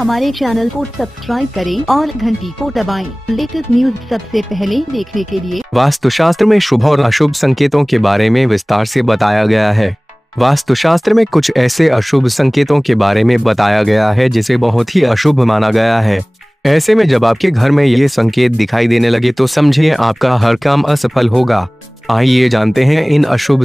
हमारे चैनल को सब्सक्राइब करें और घंटी को दबाएँ। लेटेस्ट न्यूज़ सबसे पहले देखने के लिए। वास्तुशास्त्र में शुभ और अशुभ संकेतों के बारे में विस्तार से बताया गया है। वास्तुशास्त्र में कुछ ऐसे अशुभ संकेतों के बारे में बताया गया है, जिसे बहुत ही अशुभ माना गया है। ऐसे में जब आपके घर में ये संकेत दिखाई देने लगे तो समझिए आपका हर काम असफल होगा। आइए जानते हैं इन अशुभ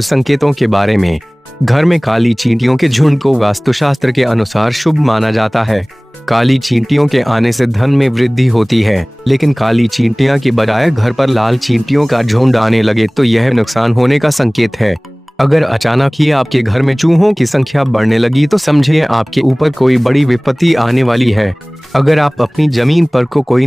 संकेतों के बारे में। घर में काली चींटियों के झुंड को वास्तुशास्त्र के अनुसार शुभ माना जाता है। काली चींटियों के आने से धन में वृद्धि होती है, लेकिन काली चींटियाँ की बजाय घर पर लाल चींटियों का झुंड आने लगे तो यह नुकसान होने का संकेत है। अगर अचानक ही आपके घर में चूहों की संख्या बढ़ने लगी तो समझिए आपके ऊपर कोई बड़ी विपत्ति आने वाली है। अगर आप अपनी ज़मीन पर को कोई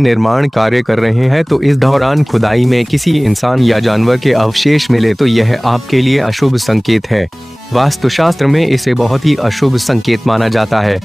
निर्माण कार्य कर रहे हैं तो इस दौरान खुदाई में किसी इंसान या जानवर के अवशेष मिले तो यह आपके लिए अशुभ संकेत है। वास्तुशास्त्र में इसे बहुत ही अशुभ संकेत माना जाता है।